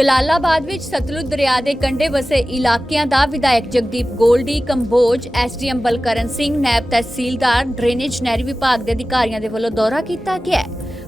ਜਲਾਲਾਬਾਦ ਵਿੱਚ ਸਤਲੁਜ ਦਰਿਆ ਦੇ ਕੰਢੇ ਵਸੇ ਇਲਾਕਿਆਂ ਦਾ ਵਿਧਾਇਕ ਜਗਦੀਪ ਗੋਲਡੀ, ਕੰਬੋਜ, ਐਸਡੀਐਮ ਬਲਕਰਨ ਸਿੰਘ, ਨੈਬ ਤਹਿਸੀਲਦਾਰ ਡਰੇਨੇਜ ਨਹਿਰੀ ਵਿਭਾਗ ਦੇ ਅਧਿਕਾਰੀਆਂ ਦੇ ਵੱਲੋਂ ਦੌਰਾ ਕੀਤਾ ਗਿਆ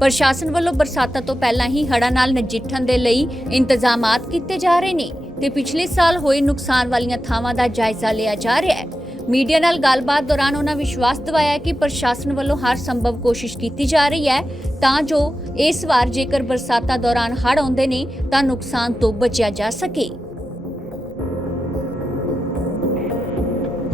ਪ੍ਰਸ਼ਾਸਨ ਵੱਲੋਂ ਬਰਸਾਤਾਂ ਤੋਂ ਪਹਿਲਾਂ ਹੀ ਹੜ੍ਹਾਂ ਨਾਲ ਨਜਿੱਠਣ ਦੇ ਲਈ ਇੰਤਜ਼ਾਮਾਤ ਕੀਤੇ ਜਾ ਰਹੇ ਨੇ ਤੇ ਪਿਛਲੇ ਸਾਲ ਹੋਏ ਨੁਕਸਾਨ ਵਾਲੀਆਂ ਥਾਵਾਂ ਦਾ ਜਾਇਜ਼ਾ ਲਿਆ ਜਾ ਰਿਹਾ ਹੈ। ਮੀਡੀਆ ਨਾਲ ਗੱਲਬਾਤ ਦੌਰਾਨ ਉਹਨਾਂ ਵਿਸ਼ਵਾਸ ਦਿਵਾਇਆ ਕਿ ਪ੍ਰਸ਼ਾਸਨ ਵੱਲੋਂ ਹਰ ਸੰਭਵ ਕੋਸ਼ਿਸ਼ ਕੀਤੀ ਜਾ ਰਹੀ ਹੈ, ਤਾਂ ਜੋ ਇਸ ਵਾਰ ਜੇਕਰ ਬਰਸਾਤਾਂ ਦੌਰਾਨ ਹੜ੍ਹ ਆਉਂਦੇ ਨੇ, ਤਾਂ ਨੁਕਸਾਨ ਤੋਂ ਬਚਿਆ ਜਾ ਸਕੇ।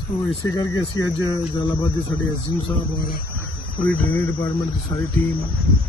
ਸੋ ਇਸੇ ਕਰਕੇ ਅਸੀਂ ਅੱਜ ਜਲਾਲਾਬਾਦ ਦੇ ਸਾਡੇ ਐਸਐਮ ਸਾਹਿਬ ਔਰ ਪੂਰੀ ਡਰੇਨੇਜ ਡਿਪਾਰਟਮੈਂਟ ਦੀ ਸਾਰੀ ਟੀਮ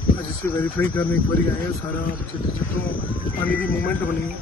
ਅੱਜ ਅਸੀਂ ਵੈਰੀਫਾਈ ਕਰਨ ਇੱਕ ਵਾਰੀ ਆਏ ਹਾਂ। ਸਾਰਾ ਜਿੱਥੇ ਜਿੱਥੋਂ ਪਾਣੀ ਦੀ ਮੂਵਮੈਂਟ ਬਣੀ ਹੈ।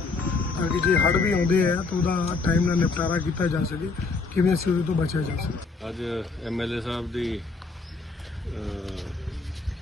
ਤਾਂ ਕਿ ਜੇ ਹੜ੍ਹ ਵੀ ਆਉਂਦੇ ਆ, ਤਾਂ ਉਹਦਾ ਟਾਈਮ ਨਾਲ ਨਿਪਟਾਰਾ ਕੀਤਾ ਜਾ ਸਕੇ। ਕਿਵੇਂ ਅਸੀਂ ਉਹਦੇ ਤੋਂ ਬਚਿਆ ਜਾ ਸਕੇ? ਅੱਜ ਐਮਐਲਏ ਸਾਹਿਬ ਦੀ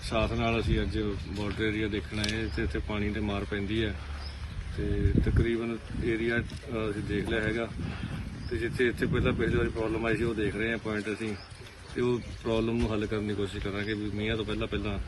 ਸਾਥ ਨਾਲ ਅਸੀਂ ਅੱਜ ਬਾਰਡਰ ਏਰੀਆ ਦੇਖਣਾ ਹੈ। ਤੇ ਇੱਥੇ ਪਾਣੀ ਦੇ ਮਾਰ ਪੈਂਦੀ ਹੈ। ਤੇ ਤਕਰੀਬਨ ਏਰੀਆ ਅਸੀਂ ਦੇਖ ਲਿਆ ਹੈਗਾ। ਤੇ ਜਿੱਥੇ ਇੱਥੇ ਪਹਿਲਾਂ ਪਿਛਲੀ ਵਾਰੀ ਪ੍ਰੋਬਲਮ ਆਈ ਸੀ, ਉਹ ਦੇਖ ਰਹੇ ਹਾਂ। ਪੁਆਇੰਟ ਅਸੀਂ ਤੇ ਉਹ ਪ੍ਰੋਬਲਮ ਨੂੰ ਹੱਲ ਕਰਨ ਦੀ ਕੋਸ਼ਿਸ਼ ਕਰਾਂਗੇ ਵੀ ਮੀਂਹਾਂ ਤੋਂ ਪਹਿਲਾਂ ਪਹਿਲਾਂ,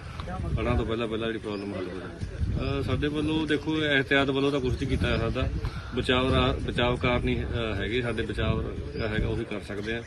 ਹੜ੍ਹਾਂ ਤੋਂ ਪਹਿਲਾਂ ਪਹਿਲਾਂ ਜਿਹੜੀ ਪ੍ਰੋਬਲਮ ਹੱਲ ਹੋ ਜਾਵੇ। ਸਾਡੇ ਵੱਲੋਂ ਦੇਖੋ ਇਹਤਿਆਤ ਵੱਲੋਂ ਤਾਂ ਕੁਝ ਨਹੀਂ ਕੀਤਾ ਜਾ ਸਕਦਾ। ਬਚਾਵ ਰਾ- ਬਚਾਵ ਕਾਰਨੀ ਹੈਗੇ ਸਾਡੇ ਬਚਾਵ, ਜਿਹੜਾ ਹੈਗਾ ਉਹ ਵੀ ਕਰ ਸਕਦੇ ਆ।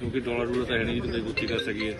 ਕਿਉਂਕਿ ਡੋਲਾ ਡੋਲਾ ਤਾਂ ਹੈ ਨਹੀਂ ਜਿਹਦੇ ਬੁੱਤੀ ਕਰ ਸਕੀਏ।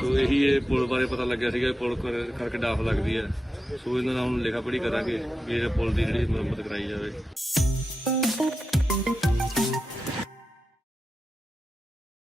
ਸੋ ਇਹੀ ਇਹ ਪੁਲ ਬਾਰੇ ਪਤਾ ਲੱਗਿਆ ਸੀਗਾ ਪੁਲ ਕਰ- ਕਰਕੇ ਡਾਫ ਲੱਗਦੀ ਹੈ ਸੋ ਇਹਨਾਂ ਨਾਲ ਹੁਣ ਲਿਖਾ ਪੜ੍ਹੀ ਕਰਾਂਗੇ ਵੀ ਇਹ ਪੁਲ ਦੀ ਜਿਹੜੀ ਮੁਰੰਮਤ ਕਰਾਈ ਜਾਵੇ।